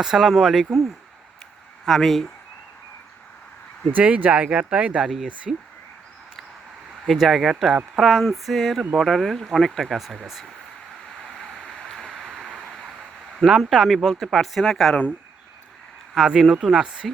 আসসালামু আলাইকুম। আমি যেই জায়গাটায় দাঁড়িয়েছি, এই জায়গাটা ফ্রান্সের বর্ডারের অনেকটা কাছাকাছি। নামটা আমি বলতে পারছি না, কারণ আজই নতুন আসছি।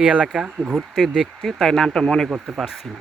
এই এলাকা ঘুরতে, দেখতে, তাই নামটা মনে করতে পারছি না।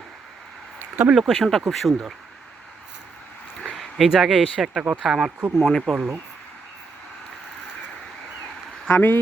তবে লোকেশনটা খুব সুন্দর। এই জায়গায় এসে একটা কথা আমার খুব মনে পড়ল। আমি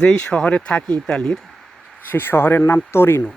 যেই শহরে থাকি ইতালির, সেই শহরের নাম তরিনো।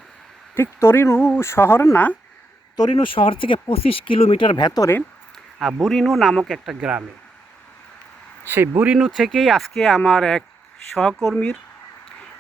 ঠিক তরিনু শহর না, তরিনু শহর থেকে পঁচিশ কিলোমিটার ভেতরে বুরিনু নামক একটা গ্রামে। সেই বুরিনু থেকেই আজকে আমার এক সহকর্মীর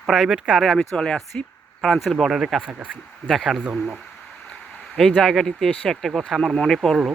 প্রাইভেট কারে আমি চলে আসছি, ফ্রান্সের বর্ডারের কাছাকাছি দেখার জন্য। এই জায়গাটিতে এসে একটা কথা আমার মনে পড়ল।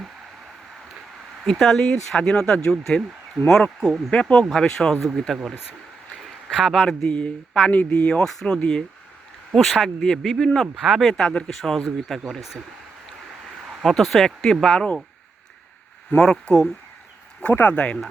ইতালির স্বাধীনতা যুদ্ধে মরক্কো ব্যাপকভাবে সহযোগিতা করেছে। খাবার দিয়ে, পানি দিয়ে, অস্ত্র দিয়ে, পোশাক দিয়ে বিভিন্নভাবে তাদেরকে সহযোগিতা করেছে। অথচ একটি বারও মরক্কো খোটা দেয় না।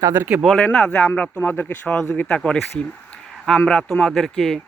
তাদেরকে বলে না যে, আমরা তোমাদেরকে সহযোগিতা করেছি। আমরা তোমাদেরকে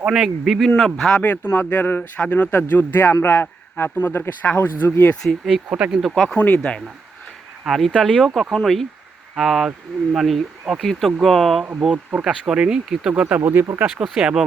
অনেক বিভিন্নভাবে তোমাদের স্বাধীনতার যুদ্ধে আমরা তোমাদেরকে সাহস জুগিয়েছি। এই খোটা কিন্তু কখনই দেয় না। আর ইতালিও কখনোই মানে অকৃতজ্ঞ বোধ প্রকাশ করেনি, কৃতজ্ঞতা বোধই প্রকাশ করছে এবং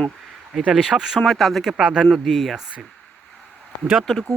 ইতালি সব সময় তাদেরকে প্রাধান্য দিয়ে আসছে যতটুকু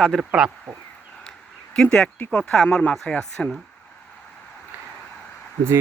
তাদের প্রাপ্য। কিন্তু একটি কথা আমার মাথায় আসছে না, যে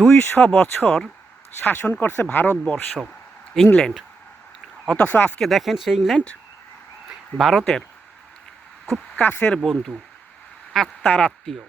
দুইশো বছর শাসন করছে ভারতবর্ষ, ইংল্যান্ড। অথচ আজকে দেখেন সেই ইংল্যান্ড, ভারতের খুব কাছের বন্ধু, আত্মার আত্মীয়।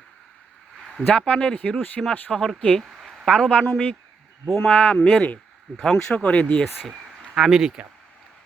জাপানের হিরোসীমা শহরকে পারমাণবিক বোমা মেরে ধ্বংস করে দিয়েছে আমেরিকা।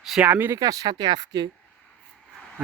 সে আমেরিকার সাথে আজকে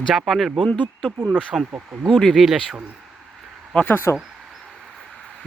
জাপানের বন্ধুত্বপূর্ণ সম্পর্ক গুড রিলেশন অথচ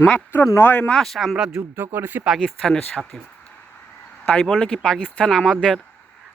মাত্র নয় মাস আমরা যুদ্ধ করেছি পাকিস্তানের সাথে। তাই বলে কি পাকিস্তান আমাদের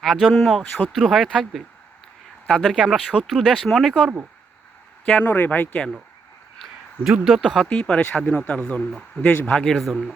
আজন্ম শত্রু হয়ে থাকবে? তাদেরকে আমরা শত্রু দেশ মনে করব? কেন রে ভাই, কেন? যুদ্ধ তো হতেই পারে স্বাধীনতার জন্য দেশ ভাগের জন্য।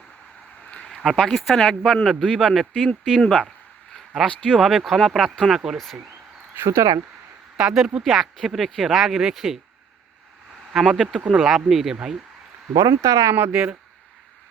আর পাকিস্তান একবার না দুইবার না তিন, তিনবার রাষ্ট্রীয়ভাবে ক্ষমা প্রার্থনা করেছে। সুতরাং তাদের প্রতি আক্ষেপ রেখে, রাগ রেখে আমাদের তো কোনো লাভ নেই রে ভাই। বরং তারা আমাদের,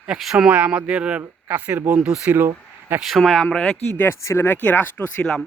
এক সময় আমাদের কাছের বন্ধু ছিল, এক সময় আমরা একই দেশ ছিলাম, একই রাষ্ট্র ছিলাম।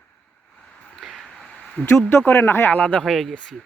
যুদ্ধ করে না হয় আলাদা হয়ে গেছি।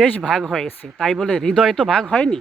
দেশ ভাগ হয়েছে, তাই বলে হৃদয় তো ভাগ হয়নি।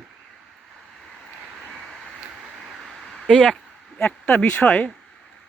এই এক, একটা বিষয়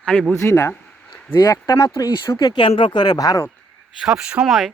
আমি বুঝি না, যে একটা মাত্র ইস্যুকে কেন্দ্র করে ভারত সব সময়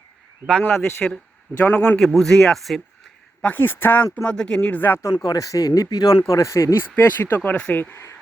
বাংলাদেশের জনগণকে বুঝিয়ে আসছে পাকিস্তান তোমাদেরকে নির্যাতন করেছে, নিপীড়ন করেছে, নিষ্পেষিত করেছে,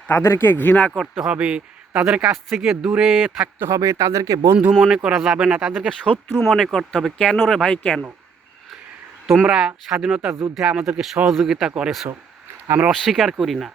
তাদেরকে ঘৃণা করতে হবে, তাদের কাছ থেকে দূরে থাকতে হবে, তাদেরকে বন্ধু মনে করা যাবে না, তাদেরকে শত্রু মনে করতে হবে। কেন রে ভাই, কেন? তোমরা স্বাধীনতা যুদ্ধে আমাদেরকে সহযোগিতা করেছ। আমরা অস্বীকার করি না।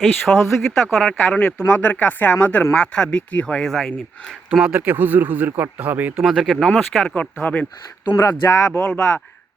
এই সহযোগিতা করার কারণে তোমাদের কাছে আমাদের মাথা বিক্রি হয়ে যায়নি। তোমাদেরকে হুজুর হুজুর করতে হবে, তোমাদেরকে নমস্কার করতে হবে, তোমরা যা বলবা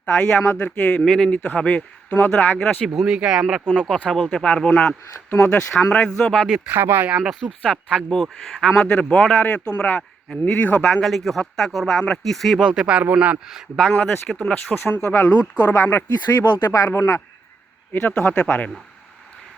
তাই আমাদেরকে মেনে নিতে হবে। তোমাদের আগ্রাসী ভূমিকায় আমরা কোনো কথা বলতে পারব না। তোমাদের সাম্রাজ্যবাদী থাবায় আমরা চুপচাপ থাকব। আমাদের বর্ডারে তোমরা নিরীহ বাঙালিকে হত্যা করবা, আমরা কিছুই বলতে পারব না। বাংলাদেশকে তোমরা শোষণ করবা, লুট করবা, আমরা কিছুই বলতে পারব না। এটা তো হতে পারে না।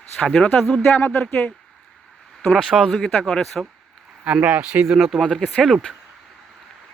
স্বাধীনতা যুদ্ধে আমাদেরকে তোমরা সহযোগিতা করেছ, আমরা সেই জন্য তোমাদেরকে সেলুট।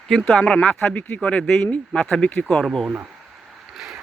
কিন্তু আমরা মাথা বিক্রি করে দেইনি, মাথা বিক্রি করবও না।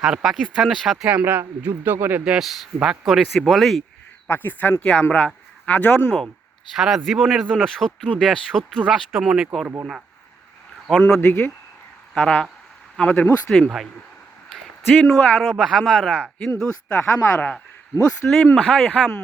আর পাকিস্তানের সাথে আমরা যুদ্ধ করে দেশ ভাগ করেছি বলেই পাকিস্তানকে আমরা আজন্ম সারা জীবনের জন্য শত্রু দেশ, শত্রু রাষ্ট্র মনে করব না। অন্যদিকে, তারা আমাদের মুসলিম ভাই। চীন ও আরব হামারা, হিন্দুস্তা হামারা, মুসলিম হাই হাম,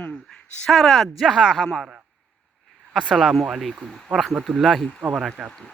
সারা জাহা হামারা। আসসালামু আলাইকুম ওরহমতুল্লাহি ওবরাকাতু